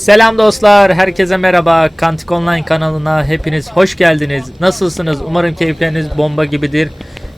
Selam dostlar, herkese merhaba. Kantik Online kanalına hepiniz hoş geldiniz. Nasılsınız? Umarım keyifleriniz bomba gibidir.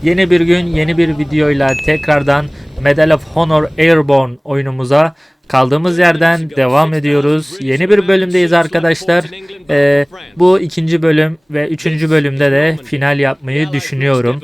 Yeni bir gün, yeni bir videoyla tekrardan Medal of Honor Airborne oyunumuza kaldığımız yerden devam ediyoruz. Yeni bir bölümdeyiz arkadaşlar. Ee, bu ikinci bölüm ve üçüncü bölümde de final yapmayı düşünüyorum.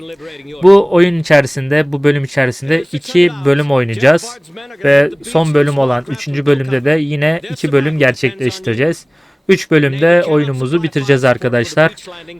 Bu oyun içerisinde, bu bölüm içerisinde iki bölüm oynayacağız. Ve son bölüm olan üçüncü bölümde de yine iki bölüm gerçekleştireceğiz. 3 bölümde oyunumuzu bitireceğiz arkadaşlar.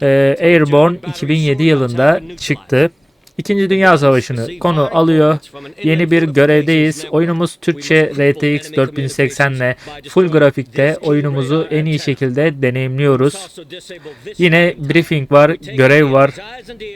Ee, Airborne 2007 yılında çıktı. İkinci Dünya Savaşı'nı konu alıyor. Yeni bir görevdeyiz. Oyunumuz Türkçe RTX 4080 ile full grafikte oyunumuzu en iyi şekilde deneyimliyoruz. Yine briefing var, görev var.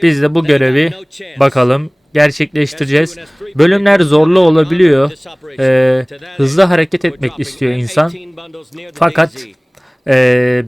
Biz de bu görevi bakalım gerçekleştireceğiz. Bölümler zorlu olabiliyor. Ee, hızlı hareket etmek istiyor insan. Fakat ee,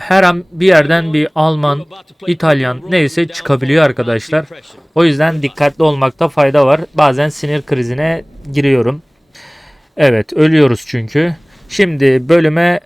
her an bir yerden bir Alman, İtalyan neyse çıkabiliyor arkadaşlar. O yüzden dikkatli olmakta fayda var. Bazen sinir krizine giriyorum. Evet ölüyoruz çünkü. Şimdi bölüme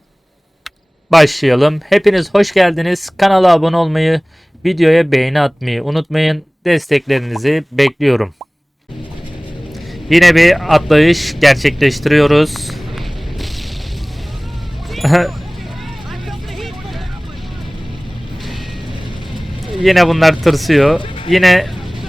başlayalım. Hepiniz hoş geldiniz. Kanala abone olmayı, videoya beğeni atmayı unutmayın. Desteklerinizi bekliyorum. Yine bir atlayış gerçekleştiriyoruz. Yine bunlar tırsıyor. Yine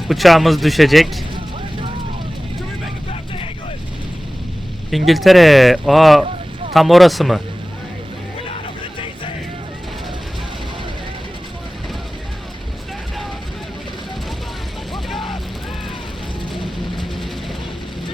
uçağımız düşecek. İngiltere. Aa, tam orası mı?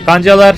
Kancalar.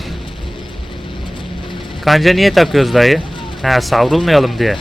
Kanca niye takıyoruz dayı? Ha savrulmayalım diye.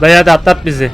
Dayı hadi atlat bizi.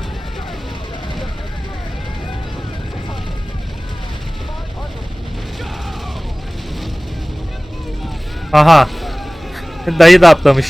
Aha. Dayı da atlamış.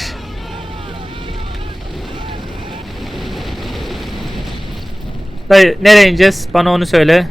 Dayı nereye ineceğiz? Bana onu söyle.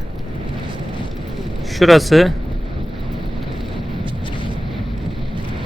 Şurası.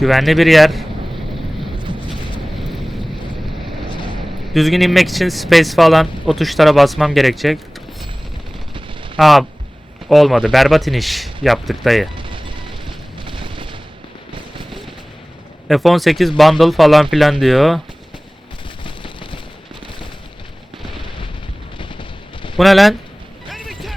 Güvenli bir yer. Düzgün inmek için space falan o tuşlara basmam gerekecek. Aa olmadı. Berbat iniş yaptık dayı. F18 bundle falan filan diyor. Bu ne lan?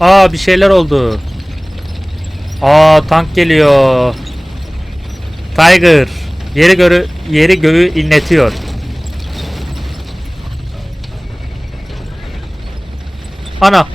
Aa bir şeyler oldu. Aa tank geliyor. Tiger. Yeri görü yeri göğü inletiyor. Ana.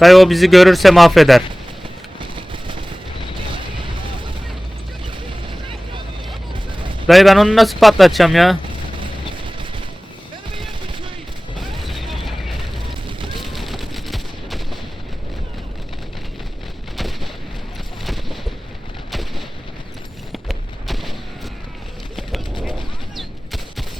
Dayı o bizi görürse mahveder. Dayı ben onu nasıl patlatacağım ya?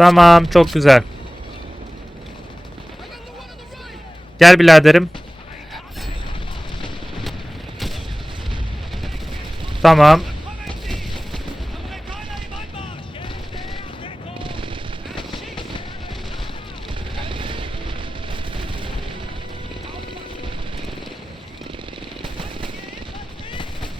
Tamam çok güzel. Gel biraderim. Tamam.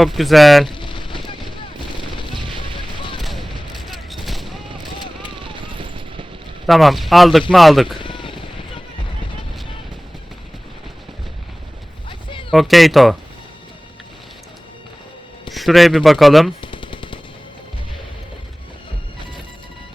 Çok güzel. Tamam aldık mı aldık. Okey to. Şuraya bir bakalım.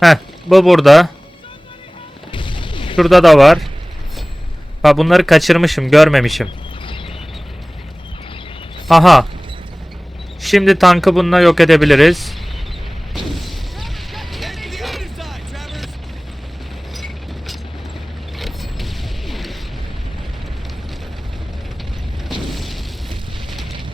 Heh bu burada. Şurada da var. Ha bunları kaçırmışım görmemişim. Aha. Şimdi tankı bununla yok edebiliriz.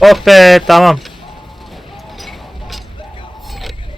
Oh be tamam.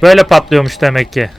Böyle patlıyormuş demek ki.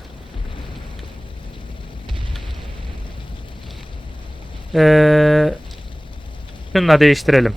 Ee, şununla değiştirelim.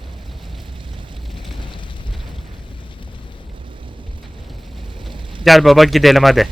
Gel baba gidelim hadi.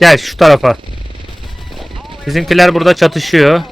Gel şu tarafa. Bizimkiler burada çatışıyor.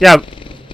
Ya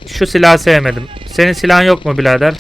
şu silahı sevmedim. Senin silahın yok mu birader?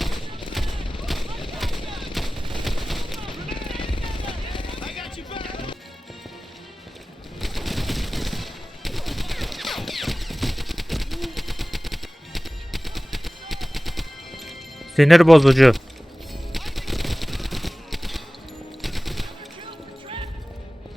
Sinir bozucu.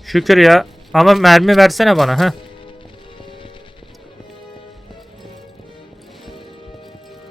Şükür ya. Ama mermi versene bana ha.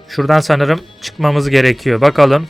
Şuradan sanırım çıkmamız gerekiyor. Bakalım.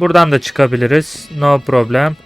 Buradan da çıkabiliriz. No problem.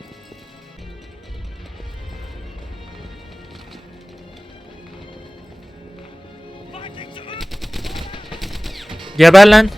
Geber lan.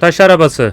Taş arabası.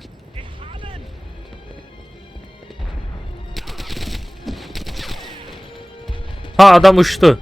Ha adam uçtu.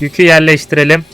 Yükü yerleştirelim.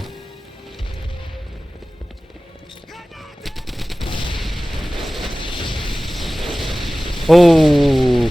Oo.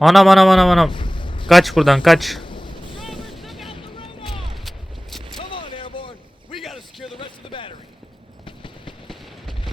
Anam anam anam anam. Kaç buradan kaç.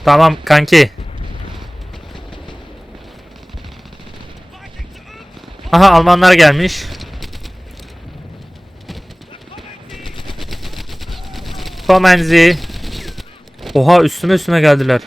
Tamam kanki. Aha Almanlar gelmiş. Komenzi. Oha üstüme üstüme geldiler.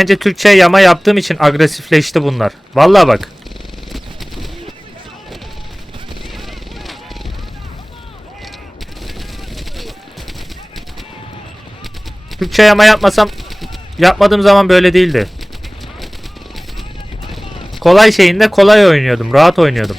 Bence Türkçe yama yaptığım için agresifleşti bunlar. Vallahi bak. Türkçe yama yapmasam yapmadığım zaman böyle değildi. Kolay şeyinde kolay oynuyordum. Rahat oynuyordum.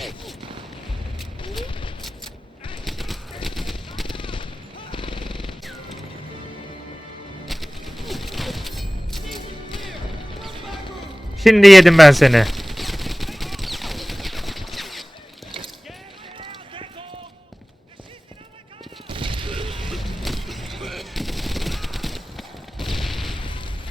Şimdi yedim ben seni.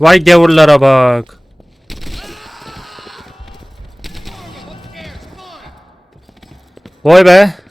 Vay gavurlara bak. Vay be.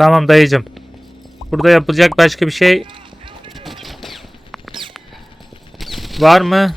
Tamam dayıcım. Burada yapılacak başka bir şey var mı?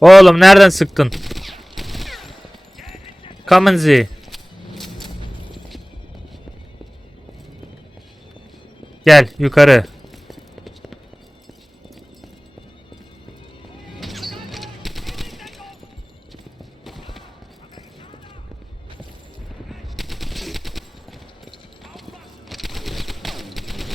Oğlum nereden sıktın? Kamenzi. Gel yukarı.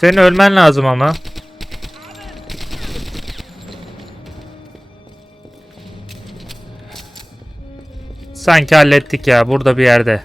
Senin ölmen lazım ama. Sanki hallettik ya burada bir yerde.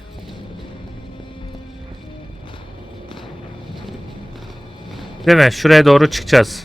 Değil mi? Şuraya doğru çıkacağız.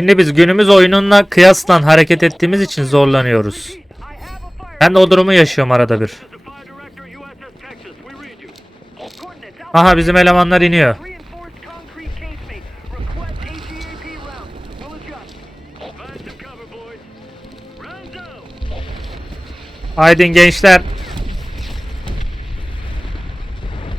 Şimdi biz günümüz oyununla kıyasla hareket ettiğimiz için zorlanıyoruz. Ben de o durumu yaşıyorum arada bir. Aha bizim elemanlar iniyor. Aydın gençler.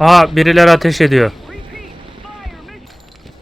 Aha birileri ateş ediyor.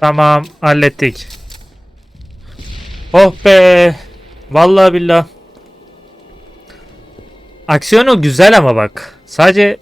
Tamam hallettik. Oh be. Vallahi billah. Aksiyonu güzel ama bak. Sadece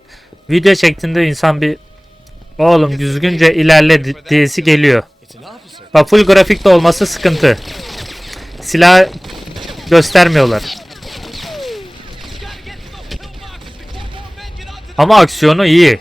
video çektiğinde insan bir oğlum düzgünce ilerle di- diyesi geliyor. Bak full grafikte olması sıkıntı. Silah göstermiyorlar. Ama aksiyonu iyi.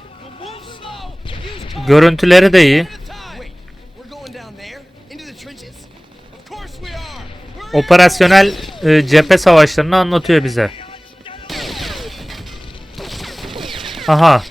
Görüntüleri de iyi. Operasyonel e, cephe savaşlarını anlatıyor bize. Aha.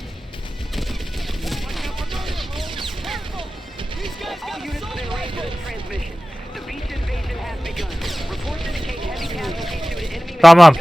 Tamam.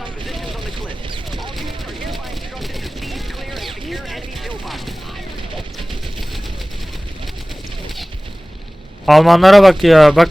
Almanlara bak ya. Bak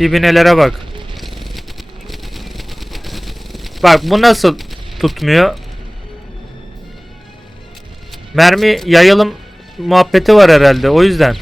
ibinelere bak. Bak bu nasıl tutmuyor? Mermi yayılım muhabbeti var herhalde. O yüzden.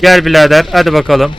Gel birader. Hadi bakalım.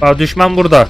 Aa, düşman burada.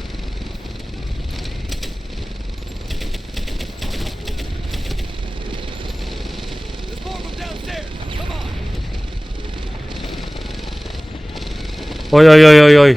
Oy oy oy oy oy.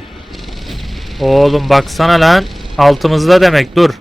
Oğlum baksana lan. Altımızda demek dur.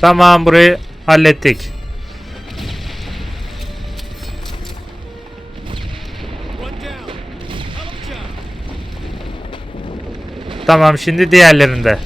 Tamam burayı hallettik. Tamam şimdi diğerlerinde.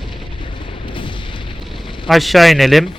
Aşağı inelim.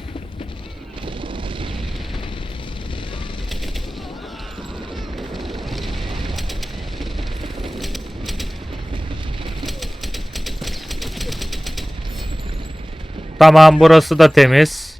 Tamam burası da temiz.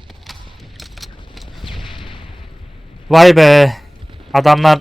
Vay be. Adamlar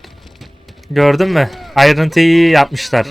gördün mü? Ayrıntıyı yapmışlar.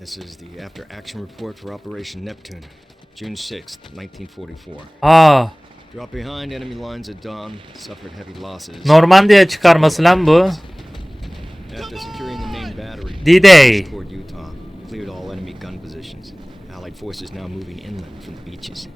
Colonel Scott Webb, commanding officer. This is the after action report for Operation Neptune, June 6th, 1944. Ah. Dropped behind enemy lines at dawn, suffered heavy losses. Normandiya çıkarması lan bu. After securing the main battery, D-Day. toward Utah, cleared all enemy gun positions. Allied forces now moving inland from the beaches.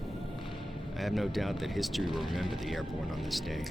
I have no doubt that history will remember the airborne on this day.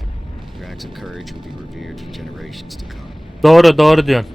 Your acts of courage will be revered for generations to come. Doğru doğru diyorsun.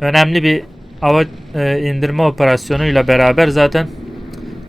Önemli bir hava e, indirme operasyonuyla beraber zaten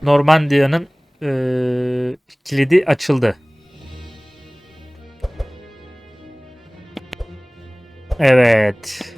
Normandiya'nın e, kilidi açıldı. Evet.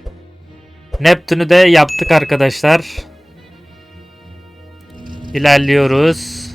Neptün'ü de yaptık arkadaşlar. İlerliyoruz.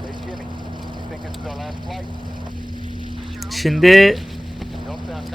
Şimdi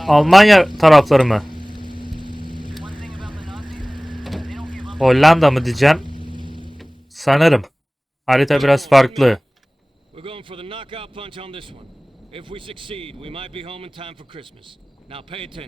Almanya tarafları mı? Hollanda mı diyeceğim? Sanırım. Harita biraz farklı.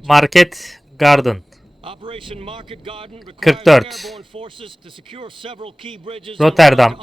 Market Garden. Operation Market Garden requires 44. airborne forces to secure several key bridges Rotterdam.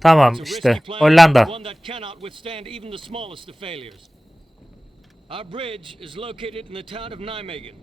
Tamam işte. Hollanda. Our bridge is located in the town of Nijmegen.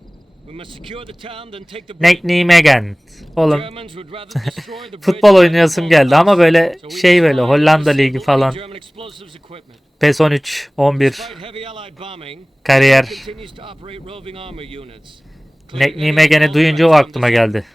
Bridge. Nijmegen. Oğlum futbol oynayasım geldi ama böyle şey böyle Hollanda ligi falan. PES 13, 11 Despite heavy Allied bombing, kariyer. units. Nijmegen'i duyunca o aklıma geldi.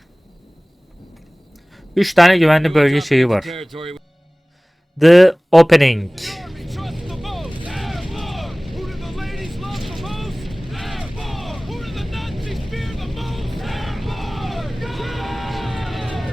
3 tane güvenli bölge şeyi var. The Opening.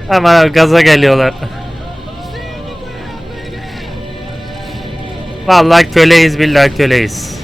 Airborne. Ama gaza geliyorlar. Vallahi köleyiz billahi köleyiz.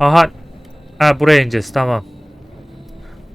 Aha. Ha buraya ineceğiz tamam.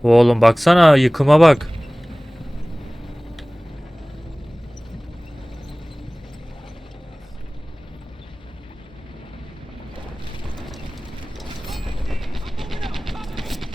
Oğlum baksana yıkıma bak.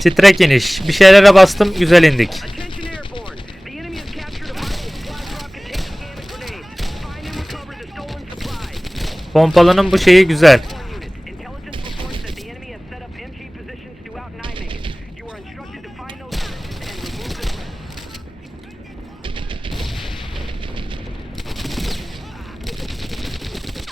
Titrek iniş. Bir şeylere bastım güzel indik. Attention airborne. The enemy has captured a vital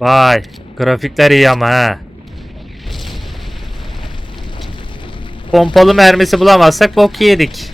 Vay, grafikler iyi ama ha. Pompalı mermisi bulamazsak bok yedik.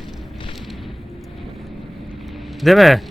Değil mi?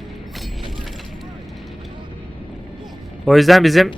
O yüzden bizim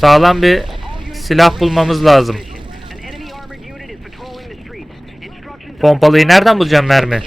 sağlam bir silah bulmamız lazım. Pompalıyı nereden bulacağım mermi?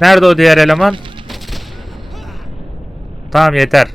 Nerede o diğer eleman? Tamam yeter.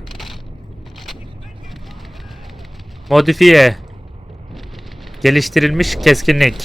Modifiye. Geliştirilmiş keskinlik.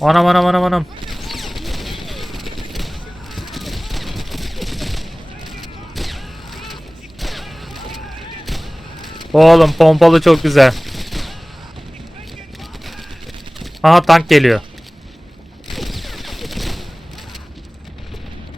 Anam anam anam anam. Oğlum pompalı çok güzel. Aha tank geliyor.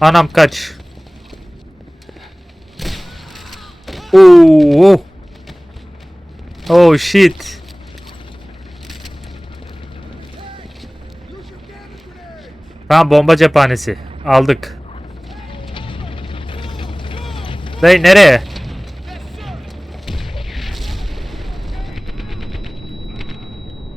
Anam kaç. Oo. Oh shit. Tamam bomba cephanesi. Aldık. Dayı nereye?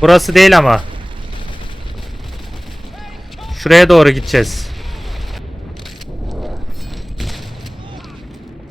Burası değil ama. Şuraya doğru gideceğiz.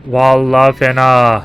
Vallahi fena.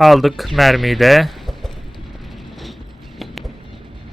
Aldık mermiyi de.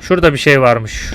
Şurada bir şey varmış.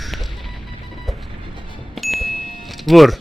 Vur.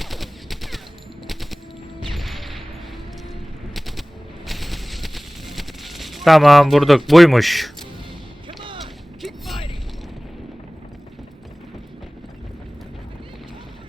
Tamam vurduk. Buymuş.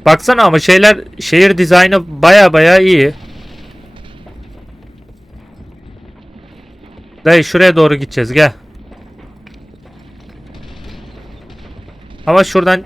Baksana ama şeyler şehir dizaynı baya baya iyi. Dayı şuraya doğru gideceğiz gel. Ama şuradan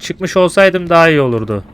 çıkmış olsaydım daha iyi olurdu.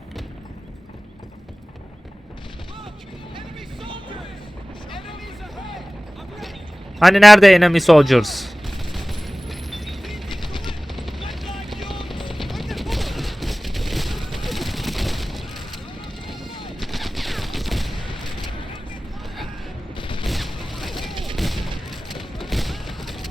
Hani nerede enemy soldiers?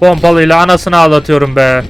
Pompalıyla anasını ağlatıyorum be.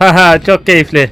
Haha çok keyifli.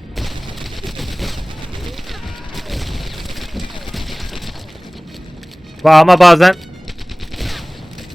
Ama bazen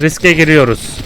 riske giriyoruz.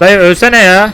Dayı ölsene ya.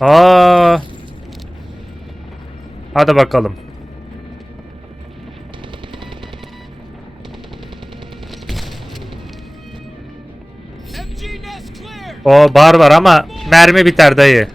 Aa. Hadi bakalım. O bar var ama mermi biter dayı.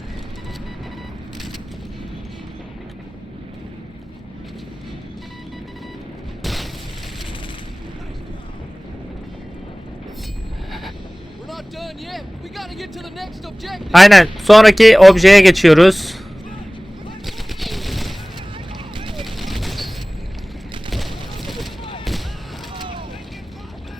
Aynen sonraki objeye geçiyoruz.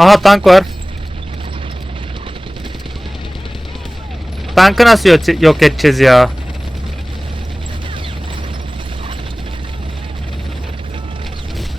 Aha tank var. Tankı nasıl yok- edeceğiz ya?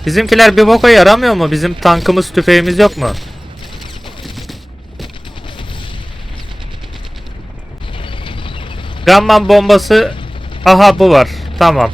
Bizimkiler bir boka yaramıyor mu? Bizim tankımız, tüfeğimiz yok mu? Gamman bombası. Aha bu var. Tamam.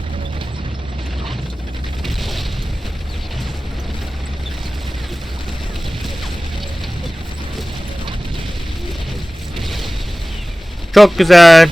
Çok güzel.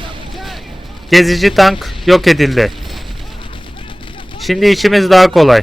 Gezici tank yok edildi. Şimdi işimiz daha kolay.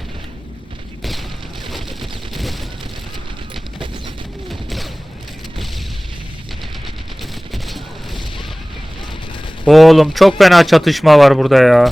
Oğlum çok fena çatışma var burada ya.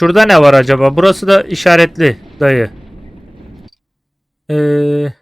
Şurada ne var acaba? Burası da işaretli dayı. Ee,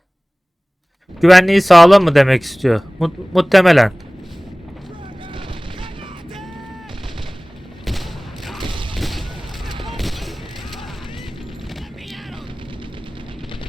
güvenliği sağlam mı demek istiyor? Mu- muhtemelen.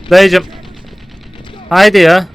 Dayıcım. Haydi ya.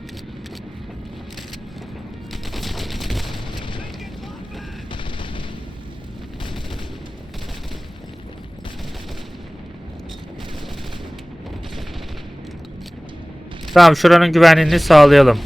Tamam şuranın güvenliğini sağlayalım.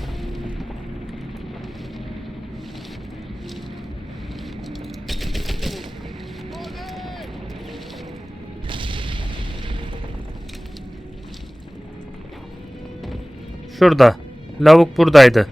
Şurada. Lavuk buradaydı.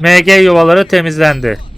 MG yuvaları temizlendi.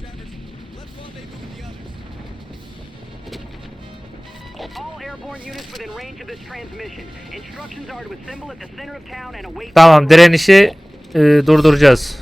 Tamam direnişi e, durduracağız.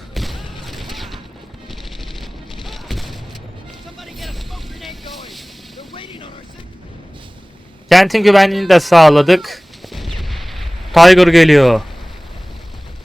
Kentin güvenliğini de sağladık. Tiger geliyor.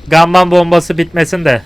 Gamman bombası bitmesin de.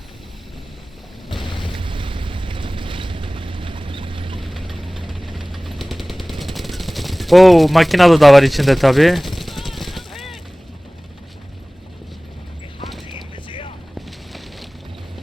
Oo makinalı da var içinde tabi.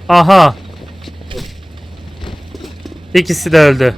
Aha. İkisi de öldü.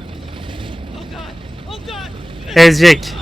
Ezecek.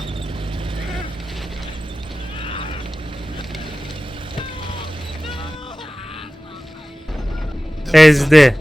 Ezdi.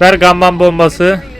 Ver gamman bombası.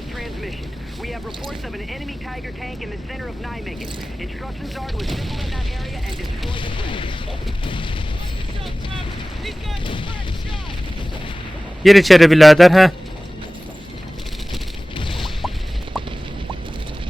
Gir içeri birader he.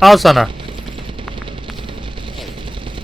Al sana.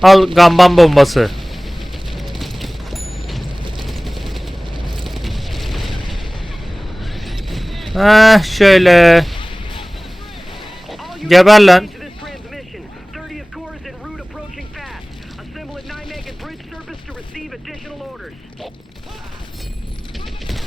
Al gamban bombası. Heh şöyle. Geber lan.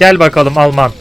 Gel bakalım Alman.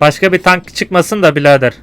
Başka bir tank çıkmasın da birader.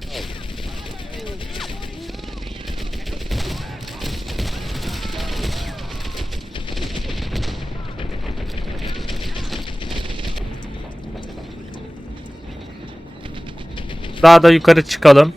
Daha da yukarı çıkalım.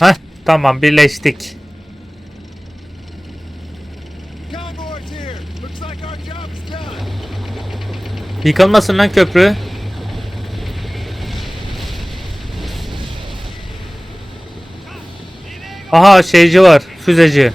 Heh, Tamam birleştik. Yıkılmasın lan köprü. Aha şeyci var. Füzeci.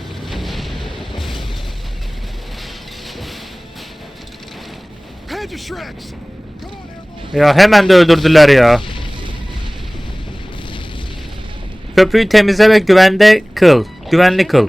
Ya hemen de öldürdüler ya. Köprüyü temizle ve güvende kıl. Güvenli kıl.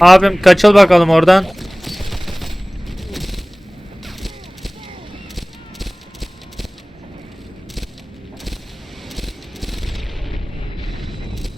Abim kaçıl bakalım oradan.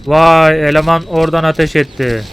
Vay eleman oradan ateş etti.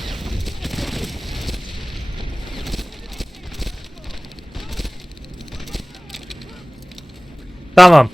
Tamam.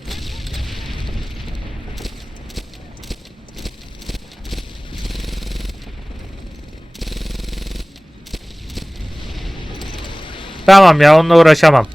Tamam ya onunla uğraşamam.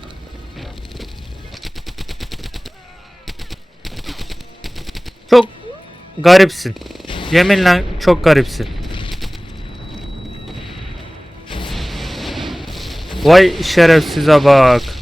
Çok garipsin. Yeminle çok garipsin. Vay şerefsize bak.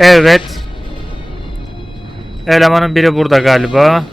Evet. Elemanın biri burada galiba.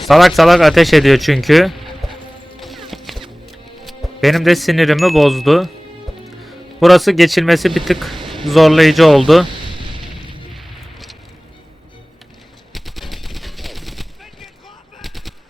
Salak salak ateş ediyor çünkü. Benim de sinirimi bozdu. Burası geçilmesi bir tık zorlayıcı oldu.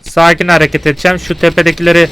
Sakin hareket edeceğim. Şu tepedekileri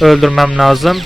öldürmem lazım.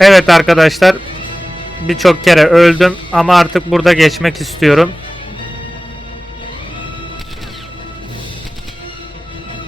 Evet arkadaşlar. Birçok kere öldüm ama artık burada geçmek istiyorum.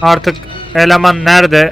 Artık eleman nerede?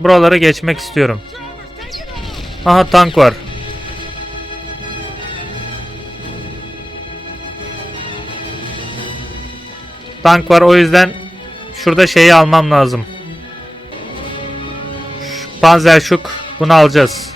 Buraları geçmek istiyorum. Aha tank var. Tank var o yüzden şurada şeyi almam lazım. Şu Panzerschuk bunu alacağız.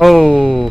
Oo.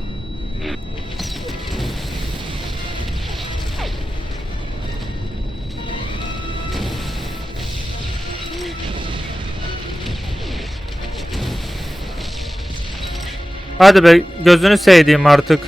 Hadi be gözünü sevdiğim artık.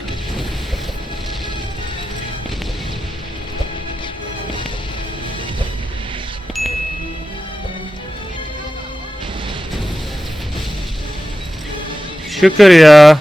Şükür ya.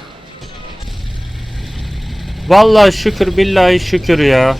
Vallahi şükür billahi şükür ya.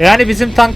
Yani bizim tank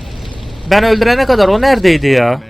ben öldürene kadar o neredeydi ya?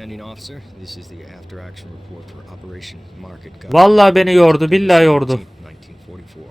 Vallahi beni yordu billahi yordu. 1944.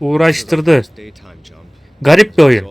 Uğraştırdı. Garip bir oyun.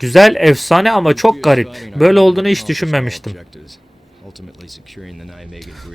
Güzel, efsane ama çok garip. Böyle olduğunu hiç düşünmemiştim.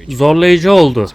Zorlayıcı oldu.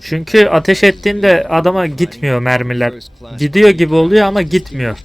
Çünkü ateş ettiğinde adama gitmiyor mermiler. Gidiyor gibi oluyor ama gitmiyor.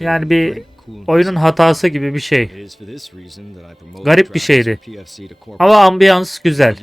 Yani bir oyunun hatası gibi bir şey. Garip bir şeydi. Ama ambiyans güzel.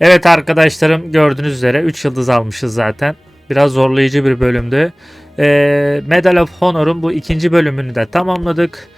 Evet arkadaşlarım gördüğünüz üzere 3 yıldız almışız zaten. Biraz zorlayıcı bir bölümdü. Ee, Medal of Honor'un bu ikinci bölümünü de tamamladık.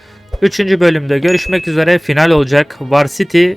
Üçüncü bölümde görüşmek üzere final olacak. Varsity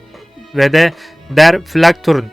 ve de Der Flakturn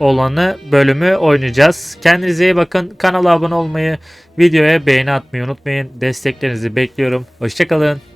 olanı bölümü oynayacağız. Kendinize iyi bakın. Kanala abone olmayı, videoya beğeni atmayı unutmayın. Desteklerinizi bekliyorum. Hoşçakalın.